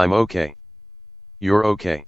I'm okay. You're okay.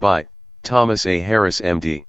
By Thomas A. Harris, MD.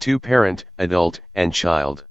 Two parent, adult, and child.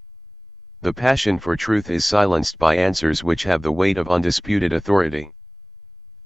The passion for truth is silenced by answers which have the weight of undisputed authority.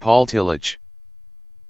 Paul Tillich.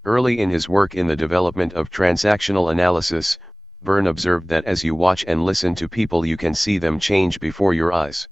Early in his work in the development of transactional analysis, Berne observed that as you watch and listen to people you can see them change before your eyes.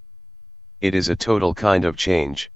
It is a total kind of change.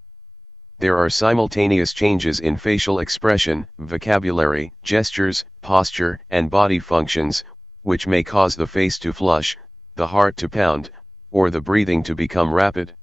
There are simultaneous changes in facial expression, vocabulary, gestures, posture, and body functions, which may cause the face to flush, the heart to pound, or the breathing to become rapid.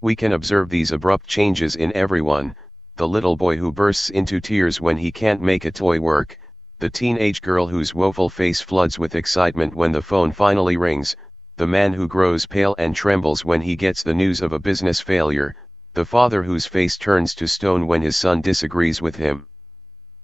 We can observe these abrupt changes in everyone, the little boy who bursts into tears when he can't make a toy work, the teenage girl whose woeful face floods with excitement when the phone finally rings, the man who grows pale and trembles when he gets the news of a business failure, the father whose face turns to stone when his son disagrees with him.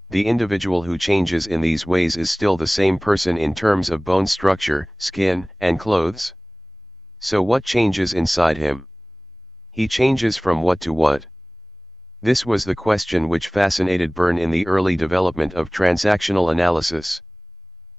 The individual who changes in these ways is still the same person in terms of bone structure, skin, and clothes. So what changes inside him? He changes from what to what? This was the question which fascinated Berne in the early development of transactional analysis.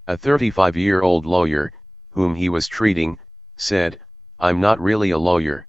A 35-year-old lawyer, whom he was treating, said, I'm not really a lawyer.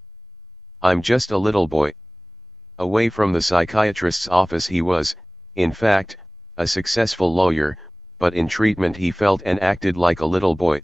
I'm just a little boy. Away from the psychiatrist's office he was, in fact, a successful lawyer, but in treatment he felt and acted like a little boy.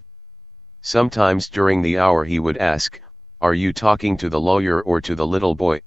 Sometimes during the hour he would ask, Are you talking to the lawyer or to the little boy?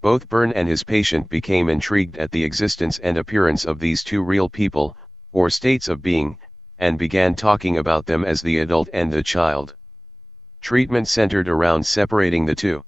Both Berne and his patient became intrigued at the existence and appearance of these two real people, or states of being, and began talking about them as the adult and the child. Treatment centered around separating the two.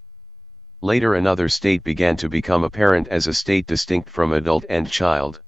Later another state began to become apparent as a state distinct from adult and child.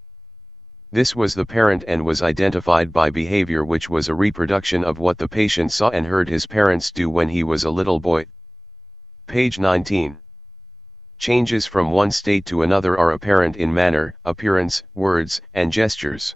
This was the parent and was identified by behavior which was a reproduction of what the patient saw and heard his parents do when he was a little boy. Page 19. Changes from one state to another are apparent in manner, appearance, words, and gestures.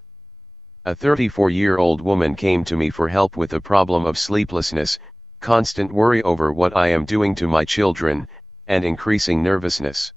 A 34-year-old woman came to me for help with a problem of sleeplessness, constant worry over what I am doing to my children, and increasing nervousness.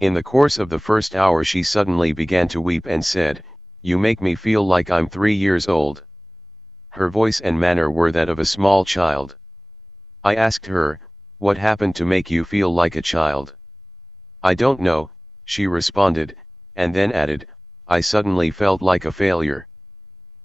In the course of the first hour she suddenly began to weep and said, You make me feel like I'm three years old. Her voice and manner were that of a small child. I asked her, What happened to make you feel like a child? I don't know, she responded, and then added, I suddenly felt like a failure.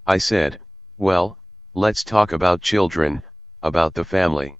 I said, Well, let's talk about children, about the family.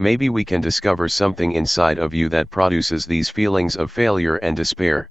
Maybe we can discover something inside of you that produces these feelings of failure and despair.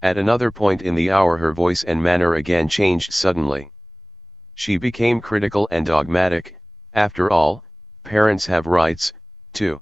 At another point in the hour her voice and manner again changed suddenly. She became critical and dogmatic, after all, parents have rights, too.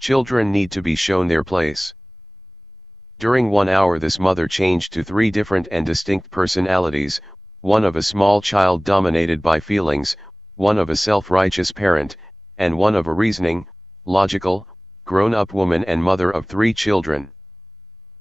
Children need to be shown their place. During one hour this mother changed to three different and distinct personalities, one of a small child dominated by feelings, one of a self-righteous parent, and one of a reasoning, logical, grown-up woman and mother of three children.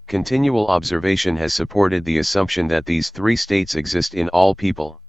Continual observation has supported the assumption that these three states exist in all people.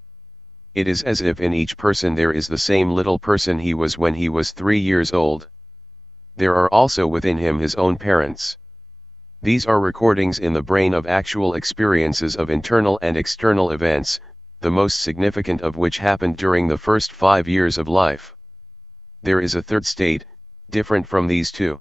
It is as if in each person there is the same little person he was when he was three years old. There are also within him his own parents. These are recordings in the brain of actual experiences of internal and external events, the most significant of which happened during the first five years of life there is a third state, different from these two.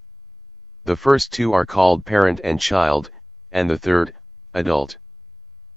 The first two are called parent and child, and the third, adult.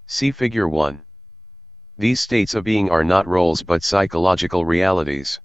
See figure 1. These states of being are not roles but psychological realities.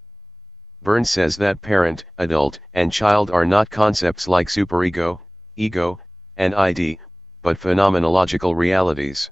Berne says that parent, adult, and child are not concepts like superego, ego, and ID, but phenomenological realities.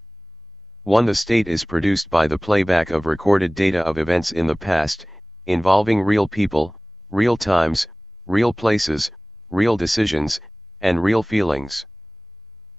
1. The state is produced by the playback of recorded data of events in the past, involving real people, real times, real places, real decisions, and real feelings.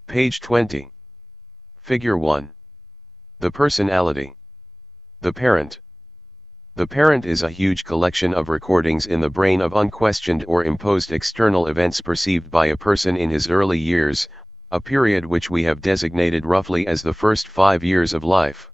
Page 20. Figure 1. The personality. The parent. The parent is a huge collection of recordings in the brain of unquestioned or imposed external events perceived by a person in his early years, a period which we have designated roughly as the first five years of life.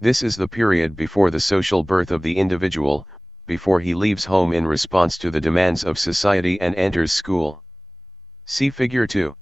This is the period before the social birth of the individual, before he leaves home in response to the demands of society and enters school. See figure 2.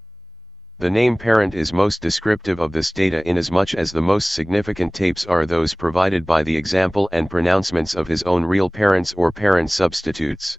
The name parent is most descriptive of this data inasmuch as the most significant tapes are those provided by the example and pronouncements of his own real parents or parent substitutes.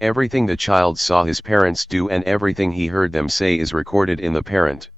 Everything the child saw his parents do and everything he heard them say is recorded in the parent.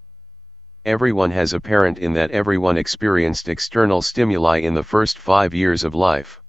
Everyone has a parent in that everyone experienced external stimuli in the first five years of life.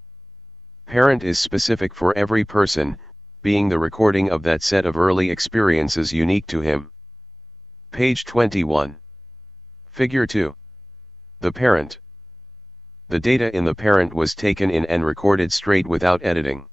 Parent is specific for every person, being the recording of that set of early experiences unique to him. Page 21. Figure 2. The parent. The data in the parent was taken in and recorded straight without editing.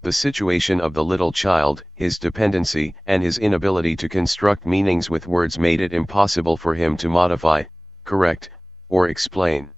The situation of the little child, his dependency, and his inability to construct meanings with words made it impossible for him to modify, correct, or explain.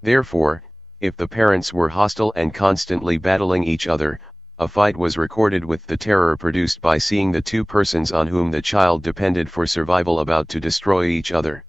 Therefore, if the parents were hostile and constantly battling each other, a fight was recorded with the terror produced by seeing the two persons on whom the child depended for survival about to destroy each other.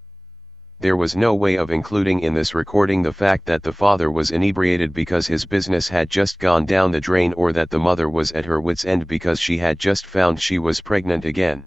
There was no way of including in this recording the fact that the father was inebriated because his business had just gone down the drain or that the mother was at her wits' end because she had just found she was pregnant again.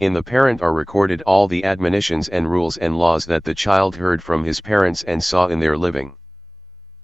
In the parent are recorded all the admonitions and rules and laws that the child heard from his parents and saw in their living.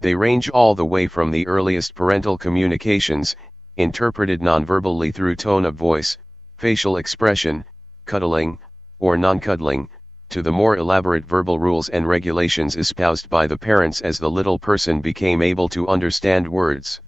They range all the way from the earliest parental communications, interpreted nonverbally through tone of voice, facial expression, cuddling, or non-cuddling, to the more elaborate verbal rules and regulations espoused by the parents as the little person became able to understand words.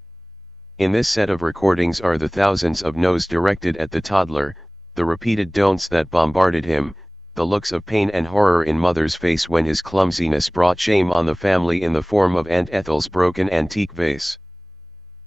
In this set of recordings are the thousands of no's directed at the toddler, the repeated don'ts that bombarded him, the looks of pain and horror in mother's face when his clumsiness brought shame on the family in the form of Aunt Ethel's broken antique vase.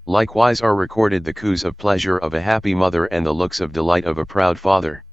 Likewise are recorded the coos of pleasure of a happy mother and the looks of delight of a proud father.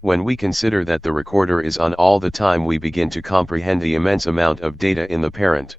When we consider that the recorder is on all the time we begin to comprehend the immense amount of data in the parent.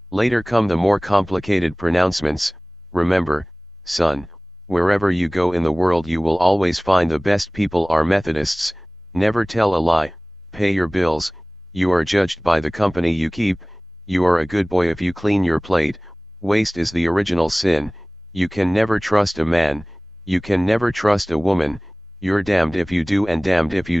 Later come the more complicated pronouncements, remember, son, wherever you go in the world you will always find the best people are Methodists, Never tell a lie, pay your bills, you are judged by the company you keep, you are a good boy if you clean your plate, waste is the original sin, you can never trust a man, you can never trust a woman, you're damned if you do and damned if you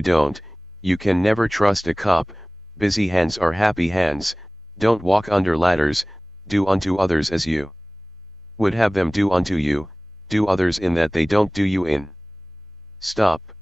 don't, you can never trust a cop, busy hands are happy hands, don't walk under ladders, do unto others as you would have them do unto you, do others in that they don't do you in. Stop.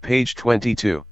Page 22.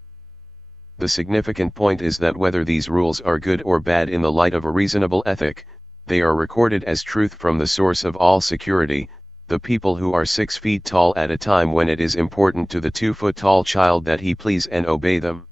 The significant point is that whether these rules are good or bad in the light of a reasonable ethic, they are recorded as truth from the source of all security, the people who are six feet tall at a time when it is important to the two foot tall child that he please and obey them.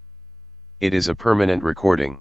It is a permanent recording.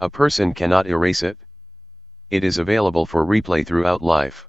A person cannot erase it. It is available for replay throughout life.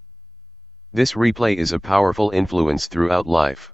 This replay is a powerful influence throughout life.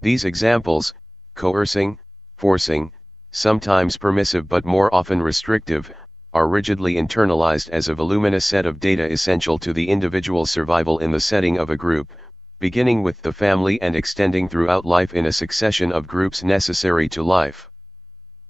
These examples, coercing, forcing, sometimes permissive but more often restrictive, are rigidly internalized as a voluminous set of data essential to the individual's survival in the setting of a group, beginning with the family and extending throughout life in a succession of groups necessary to life.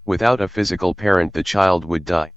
Without a physical parent the child would die.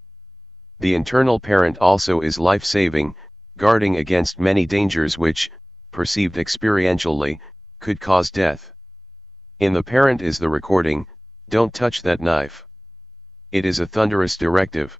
The internal parent also is life-saving, guarding against many dangers which, perceived experientially, could cause death. In the parent is the recording, don't touch that knife. It is a thunderous directive.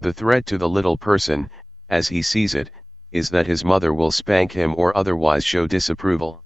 The threat to the little person, as he sees it, is that his mother will spank him or otherwise show disapproval.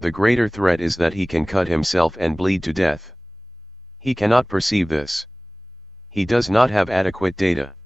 The greater threat is that he can cut himself and bleed to death. He cannot perceive this. He does not have adequate data.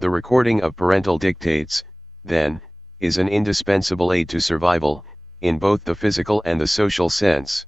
The recording of parental dictates, then, is an indispensable aid to survival, in both the physical and the social sense.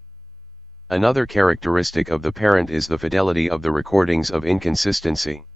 Another characteristic of the parent is the fidelity of the recordings of inconsistency.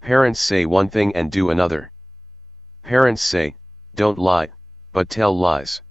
Parents say one thing and do another. Parents say, don't lie, but tell lies.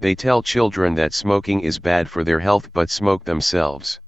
They tell children that smoking is bad for their health but smoke themselves.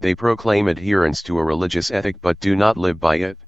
They proclaim adherence to a religious ethic but do not live by it.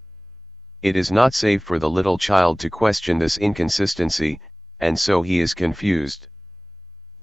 It is not safe for the little child to question this inconsistency, and so he is confused.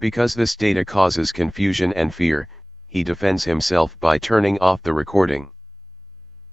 Because this data causes confusion and fear, he defends himself by turning off the recording.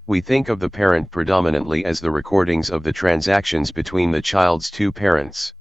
We think of the parent predominantly as the recordings of the transactions between the child's two parents.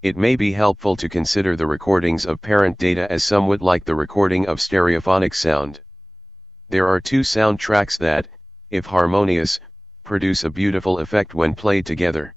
It may be helpful to consider the recordings of parent data as somewhat like the recording of stereophonic sound. There are two sound tracks that, if harmonious, produce a beautiful effect when played together.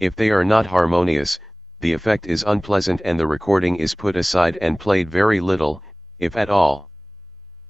If they are not harmonious, the effect is unpleasant and the recording is put aside and played very little, if at all.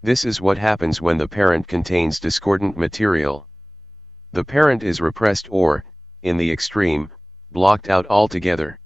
This is what happens when the parent contains discordant material. The parent is repressed or, in the extreme, blocked out altogether.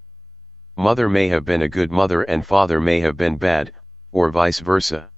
Mother may have been a good mother and father may have been bad, or vice versa.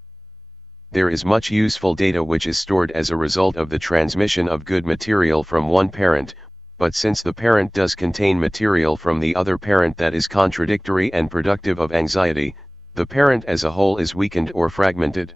There is much useful data which is stored as a result of the transmission of good material from one parent, but since the parent does contain material from the other parent that is contradictory and productive of anxiety, the parent as a whole is weakened or fragmented.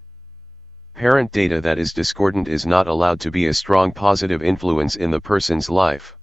Parent data that is discordant is not allowed to be a strong positive influence in the person's life.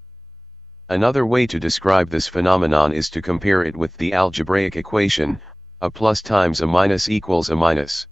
Another way to describe this phenomenon is to compare it with the algebraic equation, a plus times a minus equals a minus.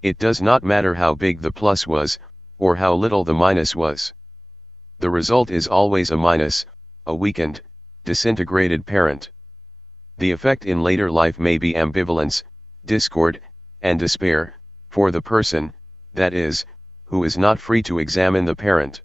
It does not matter how big the plus was, or how little the minus was. The result is always a minus, a weakened, disintegrated parent. The effect in later life may be ambivalence, discord, and despair, for the person, that is, who is not free to examine the parent.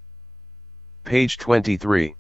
Page 23.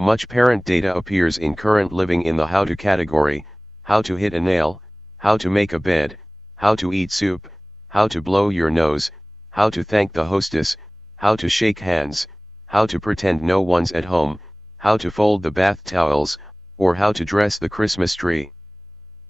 Much parent data appears in current living in the how to category, how to hit a nail, how to make a bed, how to eat soup, how to blow your nose, how to thank the hostess, how to shake hands, how to pretend no one's at home, how to fold the bath towels, or how to dress the Christmas tree.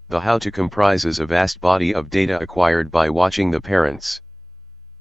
The how to comprises a vast body of data acquired by watching the parents.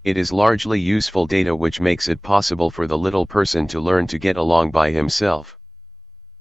It is largely useful data which makes it possible for the little person to learn to get along by himself.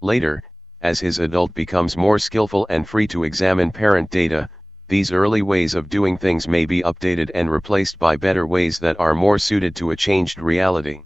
Later, as his adult becomes more skillful and free to examine parent data, these early ways of doing things may be updated and replaced by better ways that are more suited to a changed reality.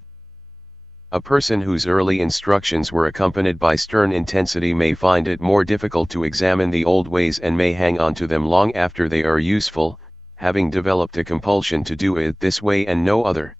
A person whose early instructions were accompanied by stern intensity may find it more difficult to examine the old ways and may hang on to them long after they are useful, having developed a compulsion to do it this way and no other.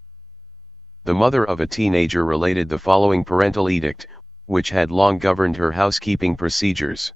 The mother of a teenager related the following parental edict, which had long governed her housekeeping procedures.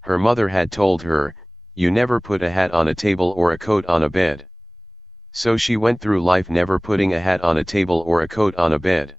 Her mother had told her, you never put a hat on a table or a coat on a bed. So she went through life never putting a hat on a table or a coat on a bed.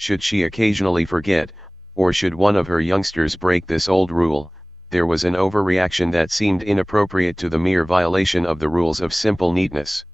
Should she occasionally forget, or should one of her youngsters break this old rule, there was an overreaction that seemed inappropriate to the mere violation of the rules of simple neatness.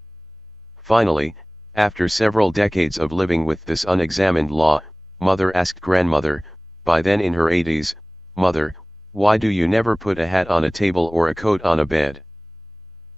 Finally, after several decades of living with this unexamined law, mother asked grandmother, by then in her 80s, Mother, why do you never put a hat on a table or a coat on a bed?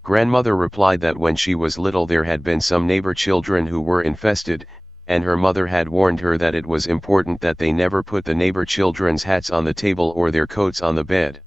Grandmother replied that when she was little there had been some neighbor children who were infested, and her mother had warned her that it was important that they never put the neighbor children's hats on the table or their coats on the bed.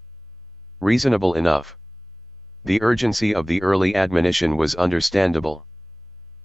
Reasonable enough. The urgency of the early admonition was understandable.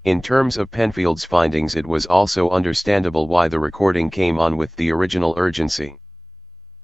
In terms of Penfield's findings it was also understandable why the recording came on with the original urgency.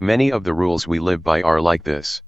Many of the rules we live by are like this.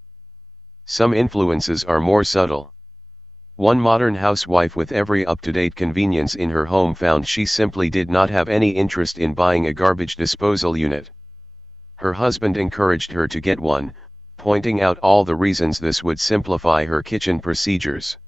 Some influences are more subtle. One modern housewife with every up-to-date convenience in her home found she simply did not have any interest in buying a garbage disposal unit. Her husband encouraged her to get one, pointing out all the reasons this would simplify her kitchen procedures.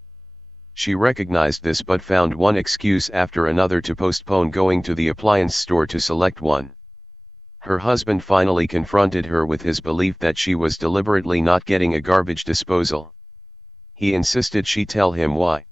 She recognized this but found one excuse after another to postpone going to the appliance store to select one. Her husband finally confronted her with his belief that she was deliberately not getting a garbage disposal. He insisted she tell him why.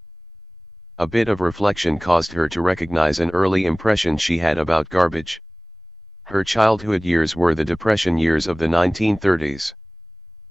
A bit of reflection caused her to recognize an early impression she had about garbage. Her childhood years were the Depression years of the 1930s.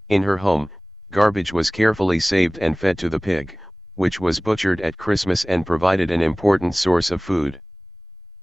In her home, garbage was carefully saved and fed to the pig, which was butchered at Christmas and provided an important source of food.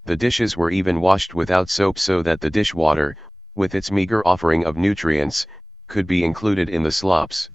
The dishes were even washed without soap so that the dishwater, with its meager offering of nutrients, could be included in the slops.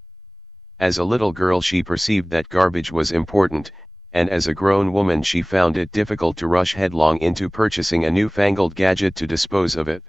As a little girl she perceived that garbage was important, and as a grown woman she found it difficult to rush headlong into purchasing a newfangled gadget to dispose of it.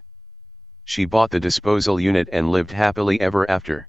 She bought the disposal unit and lived happily ever after.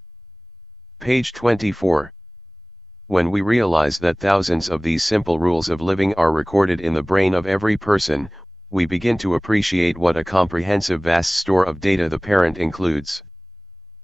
Page 24. When we realize that thousands of these simple rules of living are recorded in the brain of every person, we begin to appreciate what a comprehensive vast store of data the parent includes.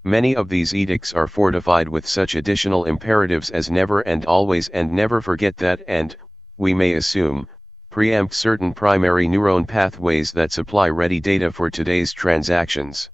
Many of these edicts are fortified with such additional imperatives as never and always and never forget that and, we may assume, preempt certain primary neuron pathways that supply ready data for today's transactions.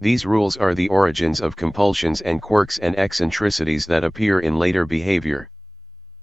These rules are the origins of compulsions and quirks and eccentricities that appear in later behavior.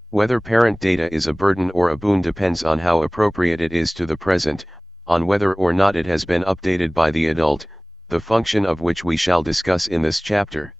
Whether parent data is a burden or a boon depends on how appropriate it is to the present, on whether or not it has been updated by the adult, the function of which we shall discuss in this chapter.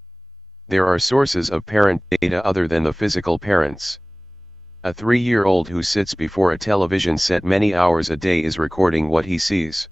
There are sources of parent data other than the physical parents. A three-year-old who sits before a television set many hours a day is recording what he sees.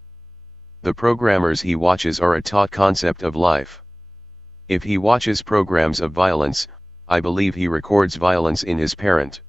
The programmers he watches are a taught concept of life. If he watches programs of violence, I believe he records violence in his parent.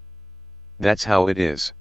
That's how it is.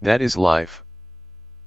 That is life.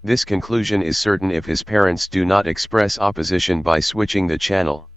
This conclusion is certain if his parents do not express opposition by switching the channel.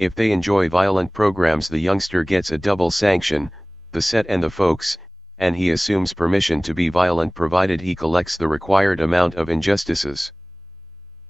If they enjoy violent programs the youngster gets a double sanction, the set and the folks, and he assumes permission to be violent provided he collects the required amount of injustices.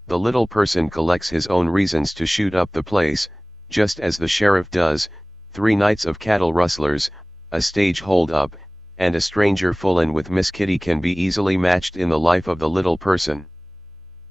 The little person collects his own reasons to shoot up the place, just as the sheriff does, three nights of cattle rustlers, a stage hold up, and a stranger full in with Miss Kitty can be easily matched in the life of the little person.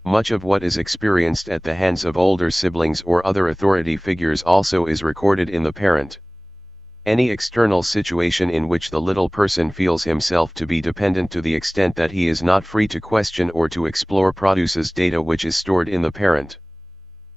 Much of what is experienced at the hands of older siblings or other authority figures also is recorded in the parent. Any external situation in which the little person feels himself to be dependent to the extent that he is not free to question or to explore produces data which is stored in the parent.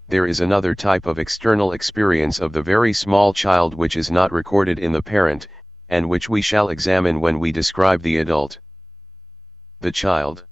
There is another type of external experience of the very small child which is not recorded in the parent, and which we shall examine when we describe the adult. The child.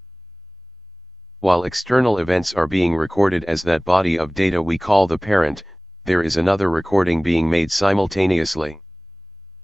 While external events are being recorded as that body of data we call the parent, there is another recording being made simultaneously.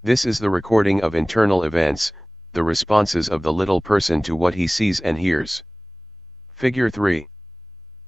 This is the recording of internal events, the responses of the little person to what he sees and hears. Figure 3.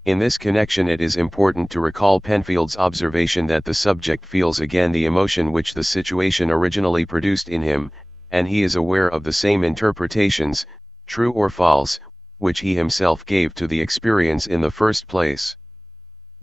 In this connection it is important to recall Penfield's observation that the subject feels again the emotion which the situation originally produced in him, and he is aware of the same interpretations, true or false, which he himself gave to the experience in the first place.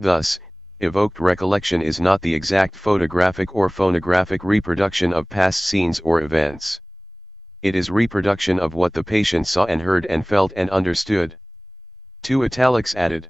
Thus, evoked recollection is not the exact photographic or phonographic reproduction of past scenes or events. It is reproduction of what the patient saw and heard and felt and understood. Two italics added.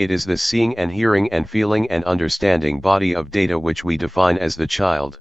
It is the seeing and hearing and feeling and understanding body of data which we define as the child.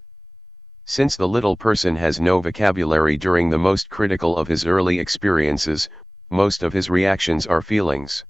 Since the little person has no vocabulary during the most critical of his early experiences, most of his reactions are feelings.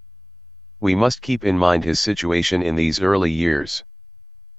We must keep in mind his situation in these early years.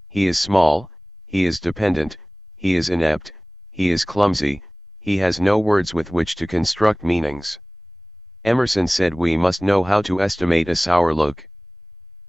He is small, he is dependent, he is inept, he is clumsy, he has no words with which to construct meanings. Emerson said we must know how to estimate a sour look.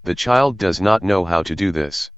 The child does not know how to do this.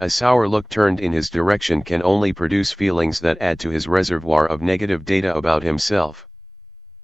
A sour look turned in his direction can only produce feelings that add to his reservoir of negative data about himself.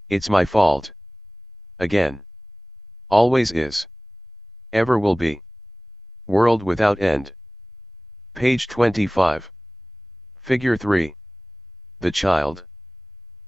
It's my fault. Again. Always is. Ever will be. World without end. Page 25. Figure 3. The child.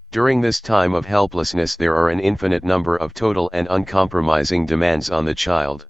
During this time of helplessness there are an infinite number of total and uncompromising demands on the child.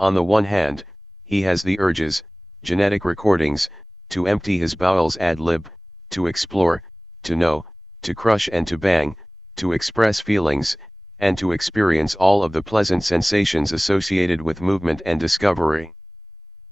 On the one hand, he has the urges, genetic recordings, to empty his bowels ad lib, to explore, to know, to crush and to bang, to express feelings, and to experience all of the pleasant sensations associated with movement and discovery.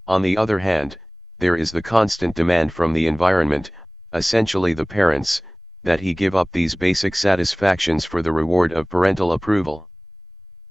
On the other hand, there is the constant demand from the environment, essentially the parents, that he give up these basic satisfactions for the reward of parental approval.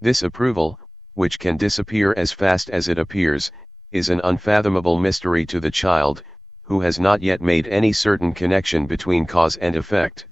This approval, which can disappear as fast as it appears, is an unfathomable mystery to the child, who has not yet made any certain connection between cause and effect.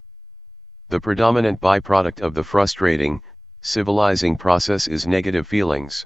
The predominant byproduct of the frustrating, civilizing process is negative feelings.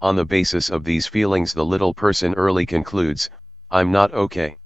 On the basis of these feelings the little person early concludes, I'm not okay.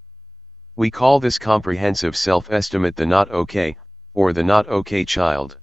We call this comprehensive self-estimate the not okay, or the not okay child.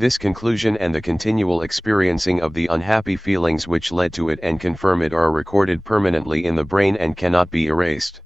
This conclusion and the continual experiencing of the unhappy feelings which led to it and confirm it are recorded permanently in the brain and cannot be erased.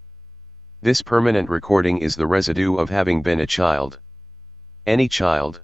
This permanent recording is the residue of having been a child. Any child,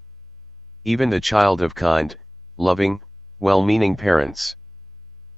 even the child of kind, loving, well-meaning parents.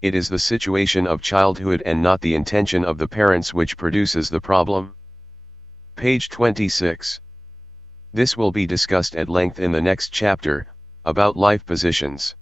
It is the situation of childhood and not the intention of the parents which produces the problem. Page 26. This will be discussed at length in the next chapter, about life positions.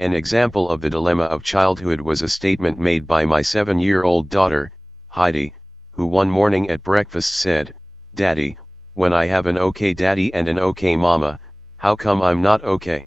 An example of the dilemma of childhood was a statement made by my seven-year-old daughter, Heidi, who one morning at breakfast said, Daddy, when I have an okay daddy and an okay mama, how come I'm not okay?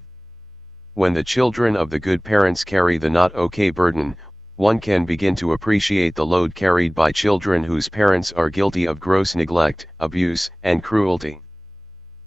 When the children of the good parents carry the not okay burden, one can begin to appreciate the load carried by children whose parents are guilty of gross neglect, abuse, and cruelty.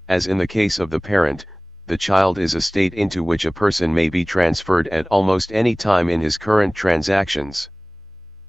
As in the case of the parent, the child is a state into which a person may be transferred at almost any time in his current transactions.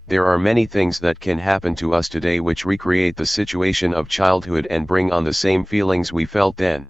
There are many things that can happen to us today which recreate the situation of childhood and bring on the same feelings we felt then.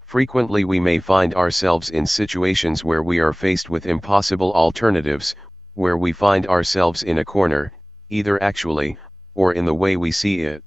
Frequently we may find ourselves in situations where we are faced with impossible alternatives, where we find ourselves in a corner, either actually, or in the way we see it.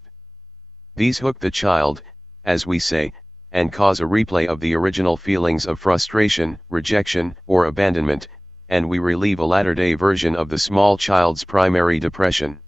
These hook the child, as we say, and cause a replay of the original feelings of frustration, rejection, or abandonment, and we relieve a latter-day version of the small child's primary depression.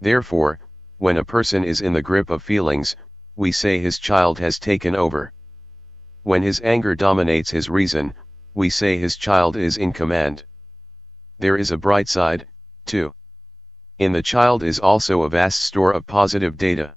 Therefore, when a person is in the grip of feelings, we say his child has taken over. When his anger dominates his reason, we say his child is in command. There is a bright side, too. In the child is also a vast store of positive data.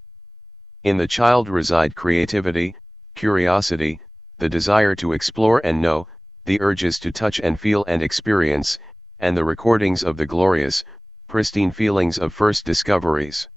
In the child reside creativity, curiosity, the desire to explore and know, the urges to touch and feel and experience, and the recordings of the glorious, pristine feelings of first discoveries.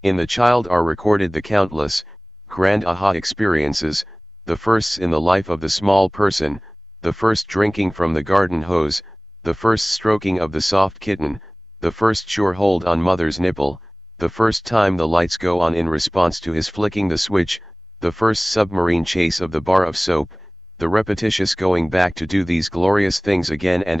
In the child are recorded the countless, grand aha experiences, the firsts in the life of the small person, the first drinking from the garden hose, the first stroking of the soft kitten, the first sure hold on mother's nipple, the first time the lights go on in response to his flicking the switch, the first submarine chase of the bar of soap, the repetitious going back to do these glorious things again and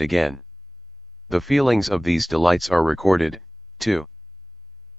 again. The feelings of these delights are recorded, too.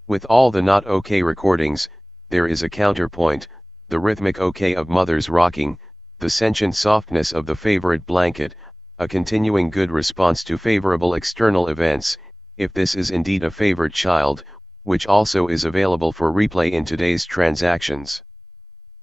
With all the not okay recordings, there is a counterpoint, the rhythmic okay of mother's rocking, the sentient softness of the favorite blanket, a continuing good response to favorable external events, if this is indeed a favorite child, which also is available for replay in today's transactions.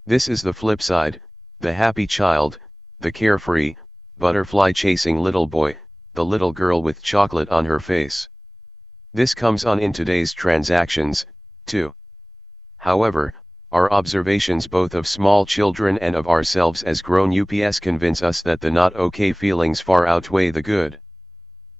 This is the flip side, the happy child, the carefree, butterfly chasing little boy, the little girl with chocolate on her face. This comes on in today's transactions, too. However, our observations both of small children and of ourselves as grown UPS convince us that the not okay feelings far outweigh the good.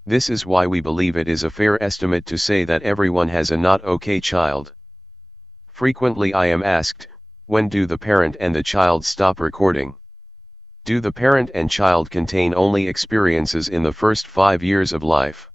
This is why we believe it is a fair estimate to say that everyone has a not okay child. Frequently I am asked, when do the parent and the child stop recording? Do the parent and child contain only experiences in the first five years of life?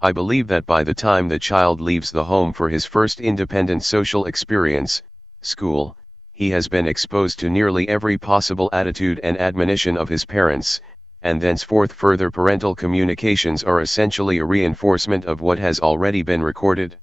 I believe that by the time the child leaves the home for his first independent social experience, school, he has been exposed to nearly every possible attitude and admonition of his parents, and thenceforth further parental communications are essentially a reinforcement of what has already been recorded.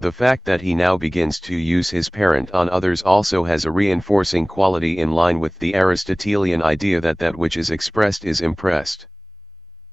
The fact that he now begins to use his parent on others also has a reinforcing quality in line with the Aristotelian idea that that which is expressed is impressed.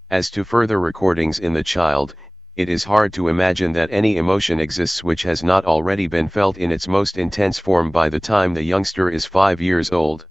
As to further recordings in the child, it is hard to imagine that any emotion exists which has not already been felt in its most intense form by the time the youngster is five years old.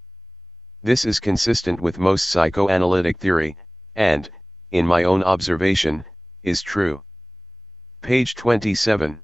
This is consistent with most psychoanalytic theory, and, in my own observation, is true. Page 27.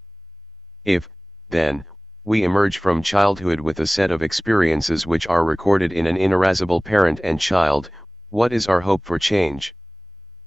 If, then, we emerge from childhood with a set of experiences which are recorded in an ineradicable parent and child, what is our hope for change?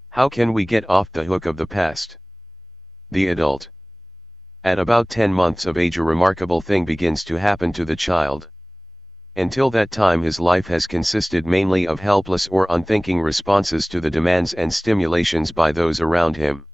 How can we get off the hook of the past? The adult. At about 10 months of age a remarkable thing begins to happen to the child. Until that time his life has consisted mainly of helpless or unthinking responses to the demands and stimulations by those around him.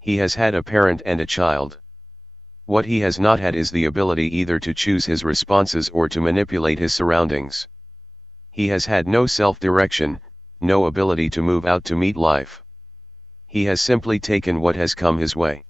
He has had a parent and a child. What he has not had is the ability either to choose his responses or to manipulate his surroundings. He has had no self-direction, no ability to move out to meet life. He has simply taken what has come his way.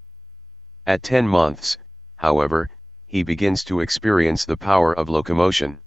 At 10 months, however, he begins to experience the power of locomotion.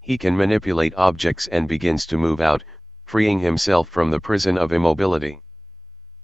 He can manipulate objects and begins to move out, freeing himself from the prison of immobility.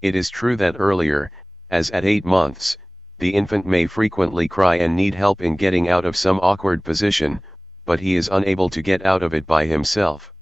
It is true that earlier, as at 8 months, the infant may frequently cry and need help in getting out of some awkward position, but he is unable to get out of it by himself.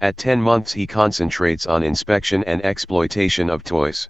At 10 months he concentrates on inspection and exploitation of toys.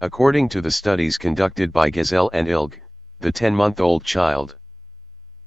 According to the studies conducted by Gesell and Ilg, the 10-month-old child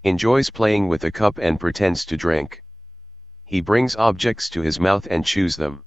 enjoys playing with a cup and pretends to drink. He brings objects to his mouth and chews them.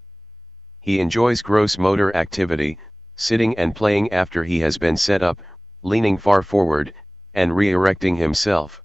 He enjoys gross motor activity, sitting and playing after he has been set up, leaning far forward, and re-erecting himself.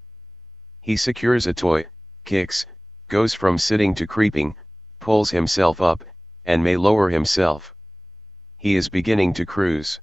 He secures a toy, kicks, goes from sitting to creeping, pulls himself up, and may lower himself. He is beginning to cruise.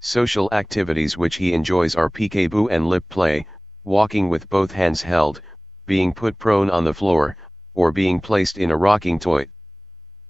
Social activities which he enjoys are peekaboo and lip play, walking with both hands held, being put prone on the floor, or being placed in a rocking toy.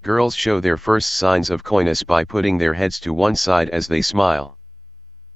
Girls show their first signs of coyness by putting their heads to one side as they smile.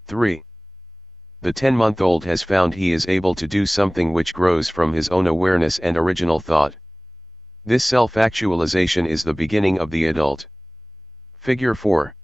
3. The 10-month-old has found he is able to do something which grows from his own awareness and original thought. This self-actualization is the beginning of the adult. Figure 4.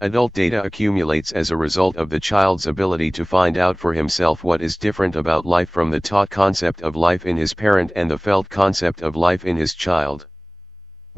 Adult data accumulates as a result of the child's ability to find out for himself what is different about life from the taught concept of life in his parent and the felt concept of life in his child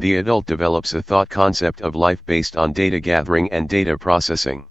the adult develops a thought concept of life based on data gathering and data processing.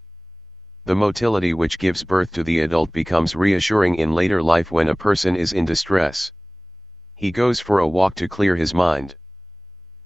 The motility which gives birth to the adult becomes reassuring in later life when a person is in distress. He goes for a walk to clear his mind.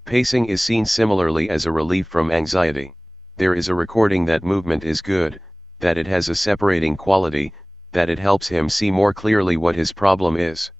Pacing is seen similarly as a relief from anxiety. There is a recording that movement is good, that it has a separating quality, that it helps him see more clearly what his problem is.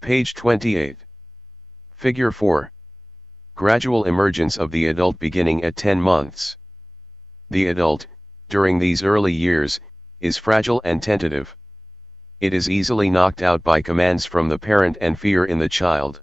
Page 28. Figure 4. Gradual emergence of the adult beginning at 10 months. The adult, during these early years, is fragile and tentative. It is easily knocked out by commands from the parent and fear in the child.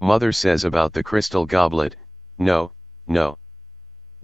Mother says about the crystal goblet, no, no.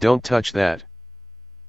Don't touch that.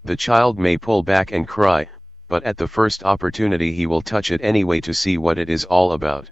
The child may pull back and cry, but at the first opportunity he will touch it anyway to see what it is all about.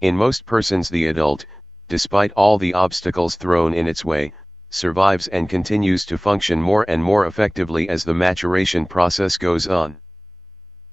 In most persons the adult, despite all the obstacles thrown in its way, survives and continues to function more and more effectively as the maturation process goes on.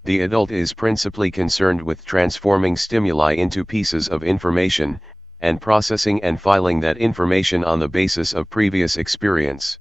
The adult is principally concerned with transforming stimuli into pieces of information, and processing and filing that information on the basis of previous experience.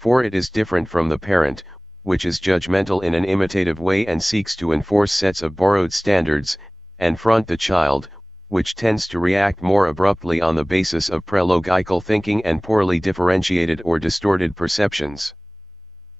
For it is different from the parent, which is judgmental in an imitative way and seeks to enforce sets of borrowed standards, and front the child, which tends to react more abruptly on the basis of prelogical thinking and poorly differentiated or distorted perceptions.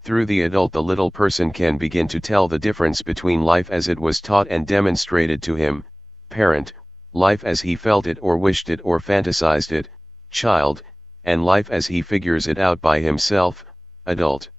Through the adult the little person can begin to tell the difference between life as it was taught and demonstrated to him, parent, life as he felt it or wished it or fantasized it, child, and life as he figures it out by himself, adult.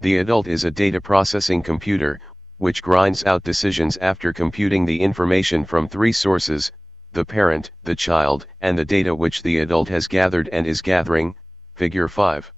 The adult is a data processing computer, which grinds out decisions after computing the information from three sources, the parent, the child, and the data which the adult has gathered and is gathering, figure 5.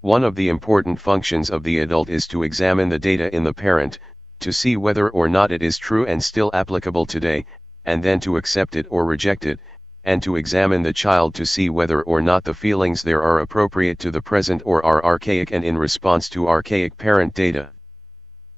One of the important functions of the adult is to examine the data in the parent, to see whether or not it is true and still applicable today, and then to accept it or reject it, and to examine the child to see whether or not the feelings there are appropriate to the present or are archaic and in response to archaic parent data.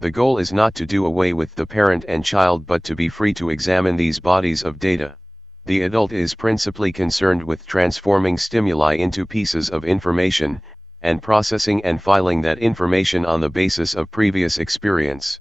The goal is not to do away with the parent and child but to be free to examine these bodies of data. The adult is principally concerned with transforming stimuli into pieces of information, and processing and filing that information on the basis of previous experience.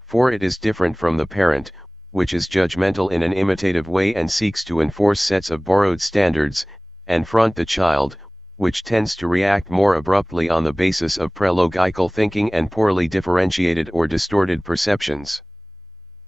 For it is different from the parent, which is judgmental in an imitative way and seeks to enforce sets of borrowed standards, and front the child, which tends to react more abruptly on the basis of prelogical thinking and poorly differentiated or distorted perceptions.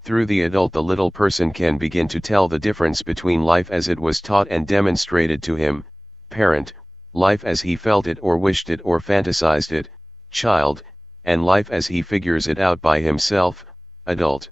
Through the adult the little person can begin to tell the difference between life as it was taught and demonstrated to him, parent, life as he felt it or wished it or fantasized it, child, and life as he figures it out by himself, adult.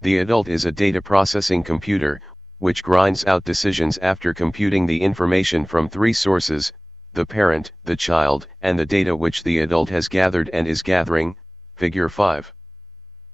The adult is a data processing computer, which grinds out decisions after computing the information from three sources, the parent, the child, and the data which the adult has gathered and is gathering, figure 5.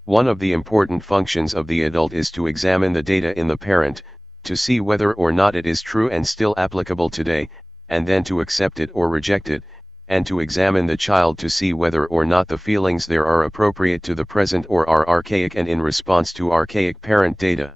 One of the important functions of the adult is to examine the data in the parent, to see whether or not it is true and still applicable today, and then to accept it or reject it, and to examine the child to see whether or not the feelings there are appropriate to the present or are archaic and in response to archaic parent data.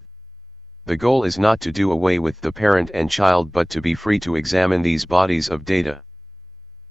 The goal is not to do away with the parent and child but to be free to examine these bodies of data.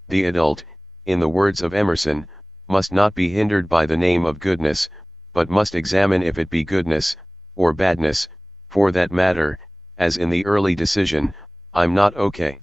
The adult, in the words of Emerson, must not be hindered by the name of goodness, but must examine if it be goodness, or badness, for that matter, as in the early decision, I'm not okay.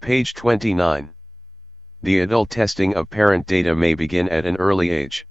Page 29. The adult testing of parent data may begin at an early age.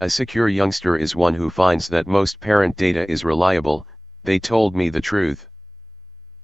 A secure youngster is one who finds that most parent data is reliable, they told me the truth.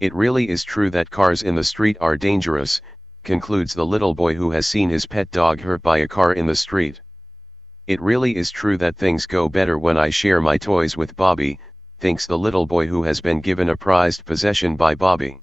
It really is true that cars in the street are dangerous, concludes the little boy who has seen his pet dog hurt by a car in the street. It really is true that things go better when I share my toys with Bobby, thinks the little boy who has been given a prized possession by Bobby.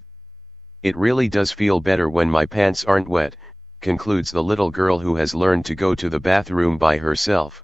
It really does feel better when my pants aren't wet, concludes the little girl who has learned to go to the bathroom by herself.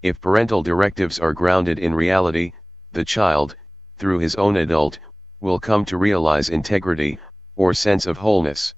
If parental directives are grounded in reality, the child, through his own adult, will come to realize integrity, or sense of wholeness.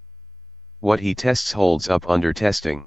What he tests holds up under testing.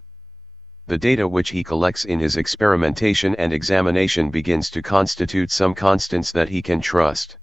The data which he collects in his experimentation and examination begins to constitute some constants that he can trust.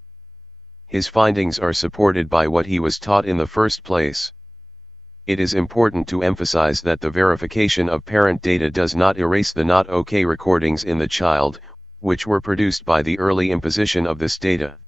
His findings are supported by what he was taught in the first place. It is important to emphasize that the verification of parent data does not erase the not okay recordings in the child, which were produced by the early imposition of this data.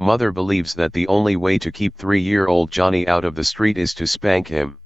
Mother believes that the only way to keep three-year-old Johnny out of the street is to spank him.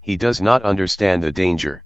He does not understand the danger.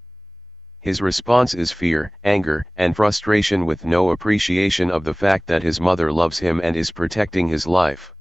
His response is fear, anger, and frustration with no appreciation of the fact that his mother loves him and is protecting his life.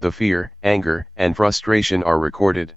The fear, anger, and frustration are recorded.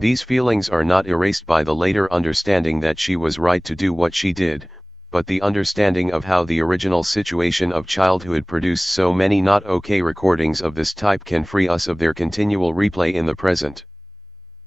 These feelings are not erased by the later understanding that she was right to do what she did, but the understanding of how the original situation of childhood produced so many not okay recordings of this type can free us of their continual replay in the present.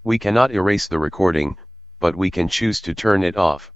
We cannot erase the recording, but we can choose to turn it off.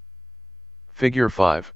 Figure 5.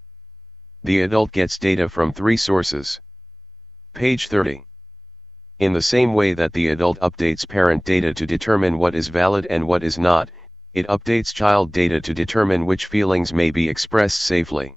The adult gets data from three sources. Page 30. In the same way that the adult updates parent data to determine what is valid and what is not, it updates child data to determine which feelings may be expressed safely.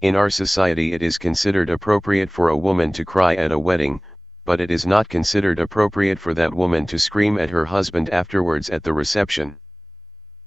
In our society it is considered appropriate for a woman to cry at a wedding, but it is not considered appropriate for that woman to scream at her husband afterwards at the reception.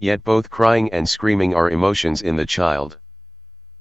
Yet both crying and screaming are emotions in the child.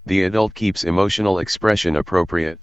The adult keeps emotional expression appropriate.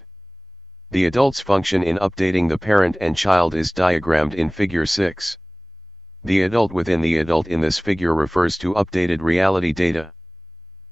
The adult's function in updating the parent and child is diagrammed in figure 6. The adult within the adult in this figure refers to updated reality data.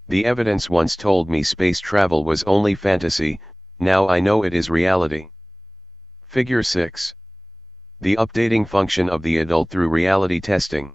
The evidence once told me space travel was only fantasy, now I know it is reality. Figure 6. The updating function of the adult through reality testing.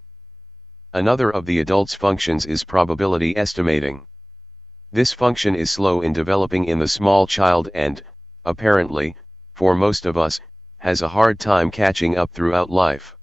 Another of the adult's functions is probability estimating. This function is slow in developing in the small child and, apparently, for most of us, has a hard time catching up throughout life.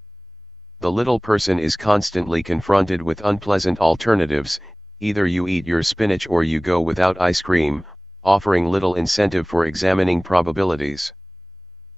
The little person is constantly confronted with unpleasant alternatives, either you eat your spinach or you go without ice cream, offering little incentive for examining probabilities.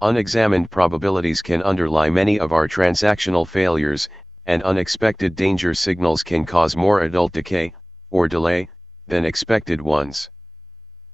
Unexamined probabilities can underlie many of our transactional failures, and unexpected danger signals can cause more adult decay, or delay, than expected ones.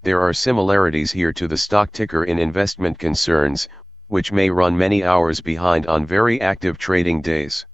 There are similarities here to the stock ticker in investment concerns, which may run many hours behind on very active trading days.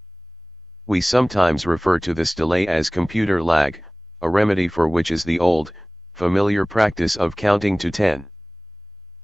We sometimes refer to this delay as computer lag, a remedy for which is the old, familiar practice of counting to 10.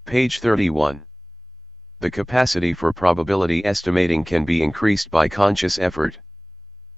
Page 31. The capacity for probability estimating can be increased by conscious effort.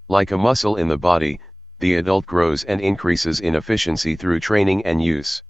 Like a muscle in the body, the adult grows and increases in efficiency through training and use.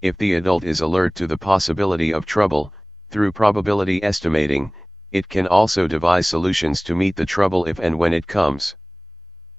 If the adult is alert to the possibility of trouble, through probability estimating, it can also devise solutions to meet the trouble if and when it comes.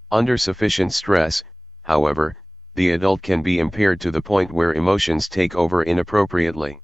Under sufficient stress, however, the adult can be impaired to the point where emotions take over inappropriately.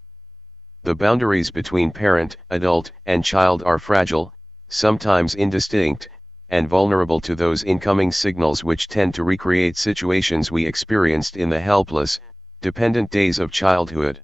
The boundaries between parent, adult, and child are fragile, sometimes indistinct, and vulnerable to those incoming signals which tend to recreate situations we experienced in the helpless, dependent days of childhood.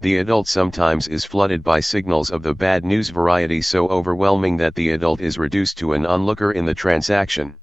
The adult sometimes is flooded by signals of the bad news variety so overwhelming that the adult is reduced to an onlooker in the transaction.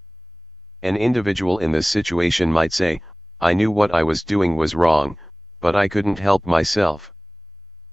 An individual in this situation might say, I knew what I was doing was wrong, but I couldn't help myself.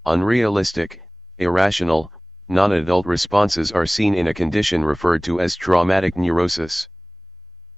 Unrealistic, irrational, non-adult responses are seen in a condition referred to as traumatic neurosis.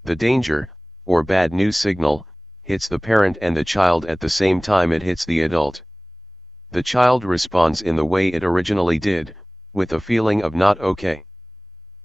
The danger, or bad news signal, hits the parent and the child at the same time it hits the adult. The child responds in the way it originally did, with a feeling of not okay.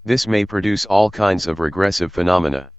This may produce all kinds of regressive phenomena.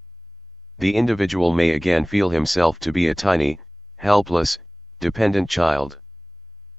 The individual may again feel himself to be a tiny, helpless, dependent child.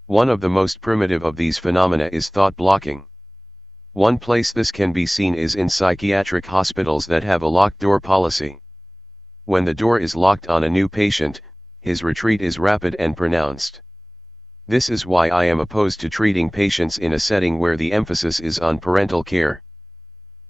One of the most primitive of these phenomena is thought blocking. One place this can be seen is in psychiatric hospitals that have a locked door policy. When the door is locked on a new patient, his retreat is rapid and pronounced. This is why I am opposed to treating patients in a setting where the emphasis is on parental care.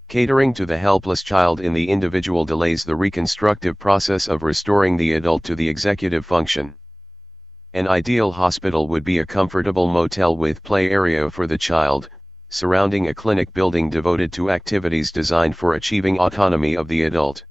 Catering to the helpless child in the individual delays the reconstructive process of restoring the adult to the executive function. An ideal hospital would be a comfortable motel with play area for the child, surrounding a clinic building devoted to activities designed for achieving autonomy of the adult.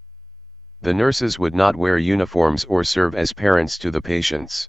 The nurses would not wear uniforms or serve as parents to the patients.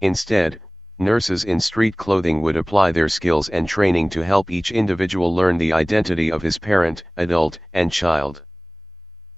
Instead, nurses in street clothing would apply their skills and training to help each individual learn the identity of his parent, adult, and child.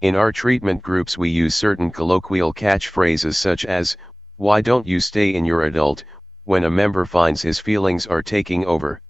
In our treatment groups we use certain colloquial catchphrases such as, why don't you stay in your adult, when a member finds his feelings are taking over.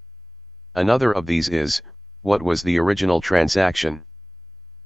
Another of these is, what was the original transaction?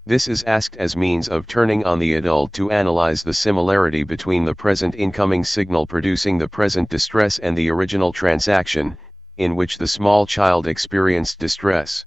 This is asked as means of turning on the adult to analyze the similarity between the present incoming signal producing the present distress and the original transaction, in which the small child experienced distress.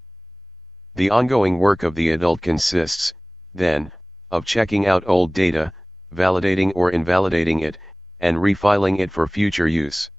The ongoing work of the adult consists, then, of checking out old data, validating or invalidating it, and refiling it for future use.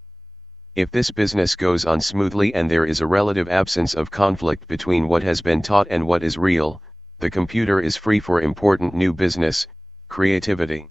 If this business goes on smoothly and there is a relative absence of conflict between what has been taught and what is real, the computer is free for important new business, creativity.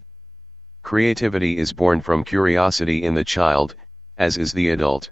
Creativity is born from curiosity in the child, as is the adult.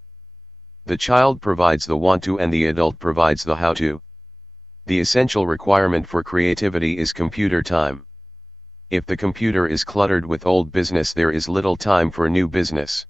The child provides the want to and the adult provides the how to. The essential requirement for creativity is computer time. If the computer is cluttered with old business there is little time for new business.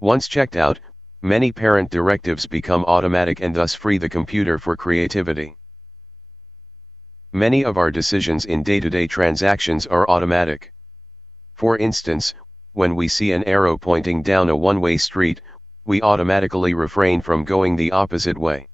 Once checked out, many parent directives become automatic and thus free the computer for creativity. Many of our decisions in day-to-day -day transactions are automatic. For instance, when we see an arrow pointing down a one-way street, we automatically refrain from going the opposite way.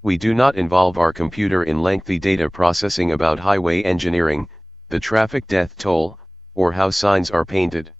We do not involve our computer in lengthy data processing about highway engineering, the traffic death toll, or how signs are painted.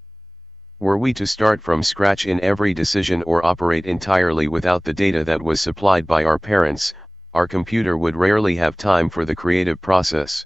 Were we to start from scratch in every decision or operate entirely without the data that was supplied by our parents, our computer would rarely have time for the creative process.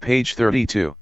Page 32.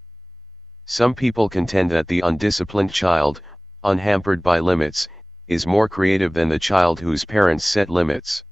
Some people contend that the undisciplined child, unhampered by limits, is more creative than the child whose parents set limits.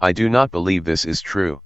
I do not believe this is true.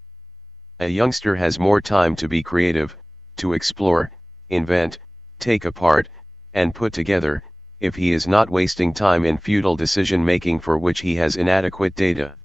A youngster has more time to be creative, to explore, invent, take apart, and put together, if he is not wasting time in futile decision making for which he has inadequate data.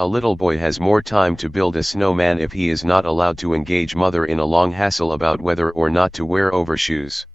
A little boy has more time to build a snowman if he is not allowed to engage mother in a long hassle about whether or not to wear overshoes.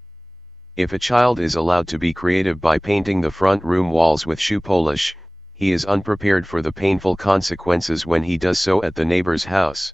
If a child is allowed to be creative by painting the front room walls with shoe polish, he is unprepared for the painful consequences when he does so at the neighbor's house.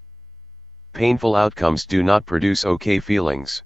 Painful outcomes do not produce okay feelings.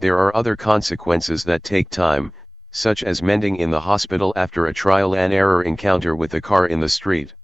There are other consequences that take time, such as mending in the hospital after a trial and error encounter with a car in the street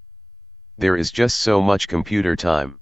there is just so much computer time.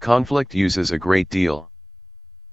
Conflict uses a great deal.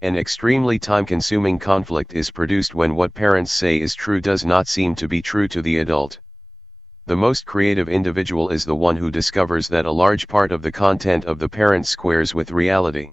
An extremely time-consuming conflict is produced when what parents say is true does not seem to be true to the adult. The most creative individual is the one who discovers that a large part of the content of the parent squares with reality.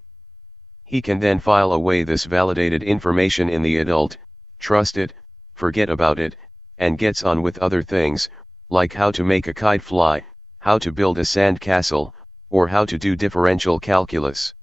He can then file away this validated information in the adult, trust it, forget about it, and gets on with other things, like how to make a kite fly, how to build a sand castle, or how to do differential calculus.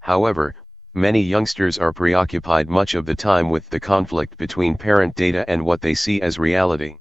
However, many youngsters are preoccupied much of the time with the conflict between parent data and what they see as reality.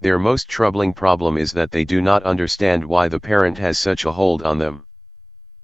Their most troubling problem is that they do not understand why the parent has such a hold on them.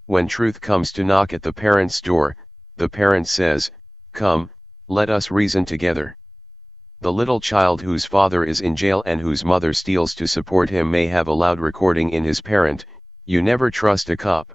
When truth comes to knock at the parent's door, the parent says, Come, let us reason together. The little child whose father is in jail and whose mother steals to support him may have a loud recording in his parent, You never trust a cop.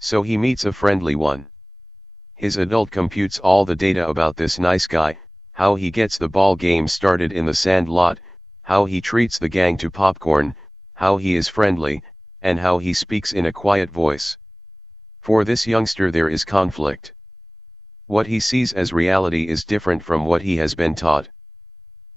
So he meets a friendly one. His adult computes all the data about this nice guy, how he gets the ball game started in the sand lot, how he treats the gang to popcorn, how he is friendly, and how he speaks in a quiet voice. For this youngster there is conflict. What he sees as reality is different from what he has been taught.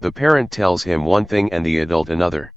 The parent tells him one thing and the adult another.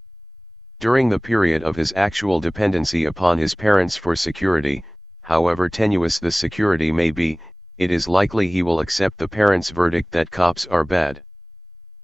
During the period of his actual dependency upon his parents for security, however tenuous the security may be, it is likely he will accept the parent's verdict that cops are bad.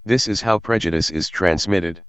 This is how prejudice is transmitted.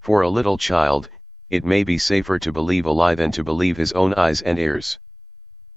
For a little child, it may be safer to believe a lie than to believe his own eyes and ears.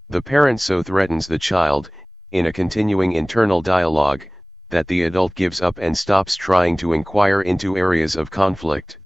The parent so threatens the child, in a continuing internal dialogue, that the adult gives up and stops trying to inquire into areas of conflict.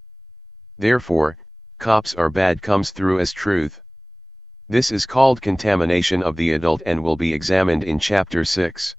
Therefore, cops are bad comes through as truth. This is called contamination of the adult and will be examined in Chapter 6.